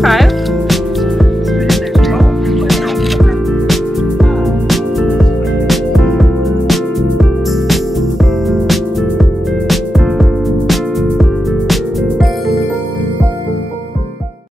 Five.